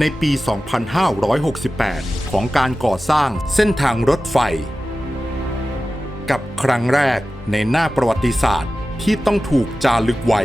ในปี 2568 ของการก่อสร้างเส้นทางรถไฟ กับครั้งแรกในหน้าประวัติศาสตร์ที่ต้องถูกจารึกไว้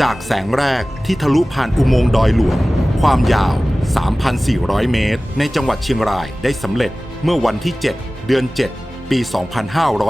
จากแสงแรกที่ทะลุผ่านอุโมงค์ดอยหลวง ความยาว 3,400 เมตร ในจังหวัดเชียงรายได้สำเร็จเมื่อวันที่ 7 เดือน 7 ปี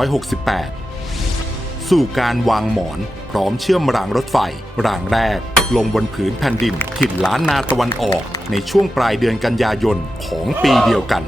2568 สู่การวางหมอนพร้อมเชื่อมรางรถไฟ รางแรก ลงบนผืนแผ่นดินถิ่นล้านนาตะวันออกในช่วงปลายเดือนกันยายนของปีเดียวกัน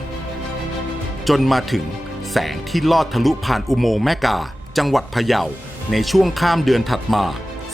จนมาถึงแสงที่ลอดทะลุผ่านอุโมงค์แม่กา จังหวัดพะเยาในช่วงข้ามเดือนถัดมา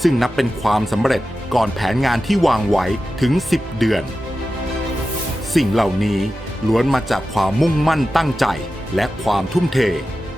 ซึ่งนับเป็นความสำเร็จก่อนแผนงานที่วางไว้ถึง 10 เดือน สิ่งเหล่านี้ล้วนมาจากความมุ่งมั่นตั้งใจและความทุ่มเท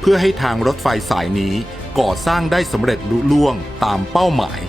เพื่อให้ทางรถไฟสายนี้ก่อสร้างได้สำเร็จลุล่วงตามเป้าหมาย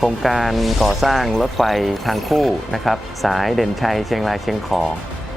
โครงการก่อสร้างรถไฟทางคู่นะครับสายเด่นชัยเชียงรายเชียงของ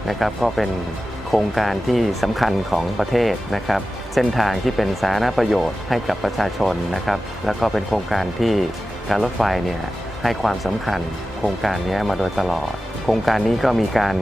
นะครับก็เป็นโครงการที่สำคัญของประเทศนะครับเส้นทางที่เป็นสาธารณประโยชน์ให้กับประชาชนนะครับแล้วก็เป็นโครงการที่การรถไฟเนี่ยให้ความสำคัญโครงการนี้มาโดยตลอด โครงการนี้ก็มีการ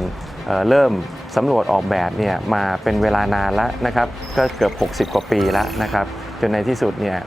เเริ่มสำรวจออกแบบเนี่ยมาเป็นเวลานานแล้วนะครับก็เกือบ 60 กว่าปีแล้วนะครับจนในที่สุดเนี่ย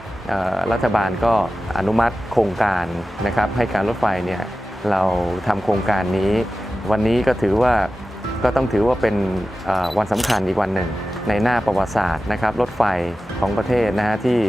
รัฐบาลก็อนุมัติโครงการนะครับให้การรถไฟเนี่ยเราทำโครงการนี้ วันนี้ก็ถือว่าก็ต้องถือว่าเป็นวันสำคัญอีกวันหนึ่ง ในหน้าประวัติศาสตร์นะครับรถไฟของประเทศนะฮะที่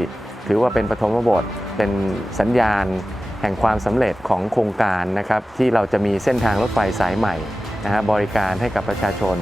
ถือว่าเป็นปฐมบทเป็นสัญญาณแห่งความสำเร็จของโครงการนะครับที่เราจะมีเส้นทางรถไฟสายใหม่นะฮะบริการให้กับประชาชน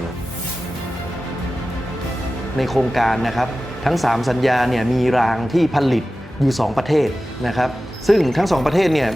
ในโครงการนะครับทั้ง 3 สัญญาเนี่ยมีรางที่ผลิต อยู่ 2 ประเทศนะครับ ซึ่งทั้ง 2 ประเทศเนี่ย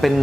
เป็น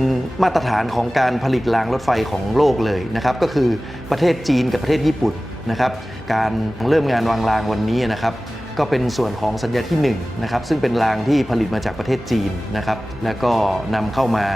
มาตรฐานของการผลิตรางรถไฟของโลกเลยนะครับ ก็คือประเทศจีนกับประเทศญี่ปุ่นนะครับ การเริ่มงานวางรางวันนี้นะครับก็เป็นส่วนของสัญญาที่1นะครับซึ่งเป็นรางที่ผลิตมาจากประเทศจีนนะครับ แล้วก็นำเข้ามา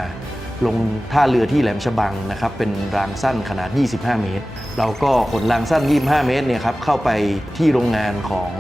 ลงท่าเรือที่แหลมฉบังนะครับเป็นรางสั้นขนาด 25 เมตร เราก็ขนรางสั้น 25 เมตรเนี่ยครับเข้าไปที่โรงงานของ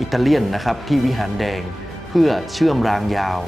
อิตาเลียนนะครับที่วิหารแดง เพื่อเชื่อมรางยาว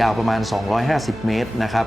ยาวประมาณ 250 เมตรนะครับ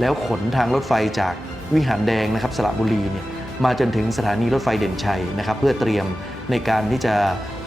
แล้วขนทางรถไฟจากวิหารแดงนะครับสระบุรีเนี่ยมาจนถึงสถานีรถไฟเด่นชัยนะครับ เพื่อเตรียมในการที่จะ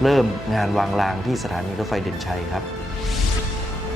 เริ่มงานวางรางที่สถานีรถไฟเด่นชัยครับ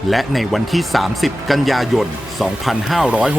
และในวันที่ 30 กันยายน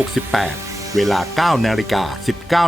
2568 เวลา 9 นาฬิกา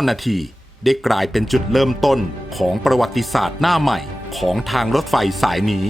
19 นาที ได้กลายเป็นจุดเริ่มต้นของประวัติศาสตร์หน้าใหม่ของทางรถไฟสายนี้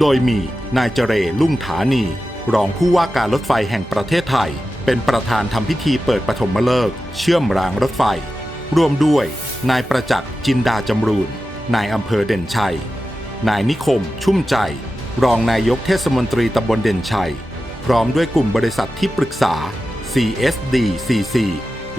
โดยมีนายเจเรลุ่งฐานี รองผู้ว่าการรถไฟแห่งประเทศไทย เป็นประธานทำพิธีเปิดปฐมฤกษ์เชื่อมรางรถไฟ ร่วมด้วยนายประจักษ์จินดาจำรูนนายอำเภอเด่นชัย นายนิคม ชุ่มใจ รองนายกเทศมนตรีตำบลเด่นชัย พร้อมด้วยกลุ่มบริษัทที่ปรึกษา CSD CC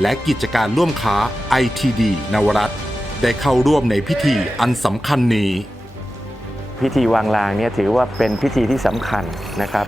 และกิจการร่วมค้า ITD นวรัตได้เข้าร่วมในพิธีอันสำคัญนี้ พิธีวางรางเนี่ยถือว่าเป็นพิธีที่สำคัญนะครับ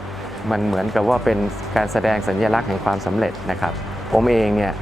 มันเหมือนกับว่าเป็นการแสดงสัญลักษณ์แห่งความสำเร็จนะครับ ผมเองเนี่ย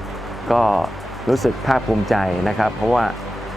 ก็รู้สึกภาคภูมิใจนะครับ เพราะว่า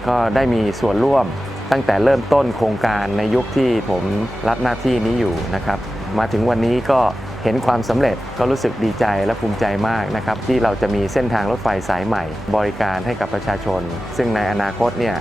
ก็ได้มีส่วนร่วมตั้งแต่เริ่มต้นโครงการในยุคที่ผมรับหน้าที่นี้อยู่นะครับ มาถึงวันนี้ก็เห็นความสำเร็จก็รู้สึกดีใจและภูมิใจมากนะครับ ที่เราจะมีเส้นทางรถไฟสายใหม่ บริการให้กับประชาชน ซึ่งในอนาคตเนี่ย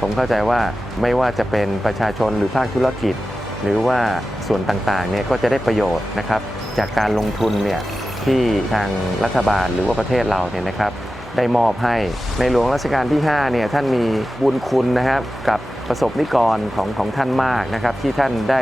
ผมเข้าใจว่าไม่ว่าจะเป็นประชาชนหรือภาคธุรกิจ หรือว่าส่วนต่างๆเนี่ยก็จะได้ประโยชน์นะครับ จากการลงทุนเนี่ยที่ทางรัฐบาลหรือว่าประเทศเราเนี่ยนะครับ ได้มอบให้ในหลวงรัชกาลที่5เนี่ยท่านมีบุญคุณนะครับกับประสบนิกรของของท่านมากนะครับ ที่ท่านได้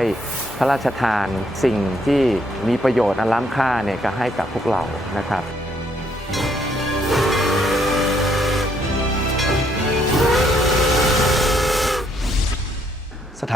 พระราชทานสิ่งที่มีประโยชน์อันล้ำค่าเนี่ยก็ให้กับพวกเรานะครับ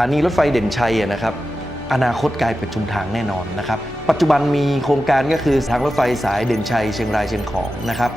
านีรถไฟเด่นชัยอะนะครับอนาคตกลายเป็นชุมทางแน่นอนนะครับ ปัจจุบันมีโครงการก็คือทางรถไฟสายเด่นชัยเชียงรายเชียงของนะครับ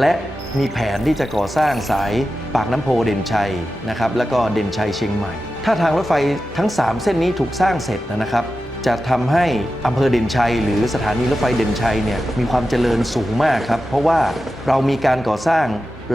และมีแผนที่จะก่อสร้างสายปากน้ำโพเด่นชัยนะครับ แล้วก็เด่นชัยเชียงใหม่ ถ้าทางรถไฟทั้ง 3 เส้นนี้ถูกสร้างเสร็จนะครับ จะทำให้อำเภอเด่นชัย หรือสถานีรถไฟเด่นชัยเนี่ยมีความเจริญสูงมากครับ เพราะว่าเรามีการก่อสร้าง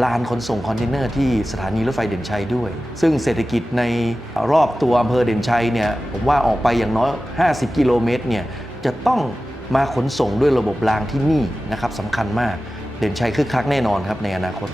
ลานขนส่งคอนเทนเนอร์ที่สถานีรถไฟเด่นชัยด้วย ซึ่งเศรษฐกิจในรอบตัวอำเภอเด่นชัยเนี่ยผมว่าออกไปอย่างน้อย 50 กิโลเมตรเนี่ยจะต้องมาขนส่งด้วยระบบรางที่นี่นะครับสำคัญมากเด่นชัยคึกคักแน่นอนครับในอนาคต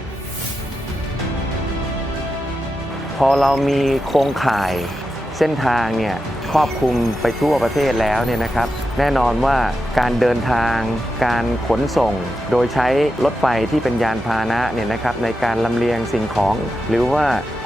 พอเรามีโครงข่าย เส้นทางเนี่ยครอบคลุมไปทั่วประเทศแล้วเนี่ยนะครับแน่นอนว่าการเดินทางการขนส่ง โดยใช้รถไฟที่เป็นยานพาหนะเนี่ยนะครับในการลำเลียงสิ่งของ หรือว่า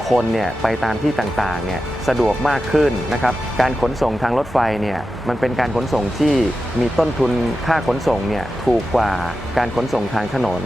คนเนี่ยไปตามที่ต่างๆเนี่ยสะดวกมากขึ้นนะครับการขนส่งทางรถไฟเนี่ยมันเป็นการขนส่งที่มีต้นทุนค่าขนส่งเนี่ยถูกกว่าการขนส่งทางถนน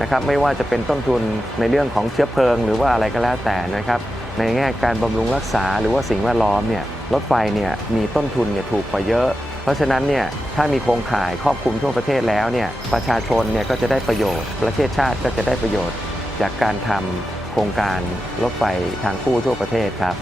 นะครับไม่ว่าจะเป็นต้นทุนในเรื่องของเชื้อเพลิง หรือว่าอะไรก็แล้วแต่นะครับ ในแง่การบำรุงรักษาหรือว่าสิ่งแวดล้อมเนี่ยรถไฟเนี่ยมีต้นทุนเนี่ยถูกกว่าเยอะ เพราะฉะนั้นเนี่ยถ้ามีโครงข่ายครอบคลุมทั่วประเทศแล้วเนี่ยประชาชนเนี่ยก็จะได้ประโยชน์ ประเทศชาติก็จะได้ประโยชน์ จากการทำโครงการรถไฟทางคู่ทั่วประเทศครับ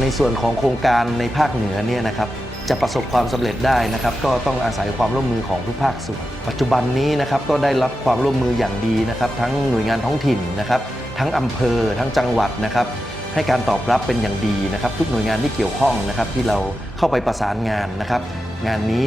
ในส่วนของโครงการในภาคเหนือเนี่ยนะครับจะประสบความสำเร็จได้นะครับก็ต้องอาศัยความร่วมมือของทุกภาคส่วน ปัจจุบันนี้นะครับก็ได้รับความร่วมมืออย่างดีนะครับทั้งหน่วยงานท้องถิ่นนะครับ ทั้งอำเภอทั้งจังหวัดนะครับ ให้การตอบรับเป็นอย่างดีนะครับ ทุกหน่วยงานที่เกี่ยวข้องนะครับ ที่เราเข้าไปประสานงานนะครับ งานนี้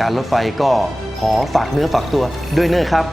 การรถไฟก็ขอฝากเนื้อฝากตัวด้วยเนอครับ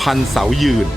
พันเสายืน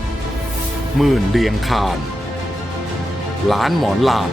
หมื่นเรียงคานล้านหมอนลาน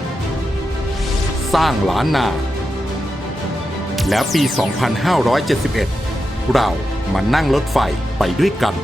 สร้างล้านนา แล้วปี 2571 เรา มานั่งรถไฟไปด้วยกัน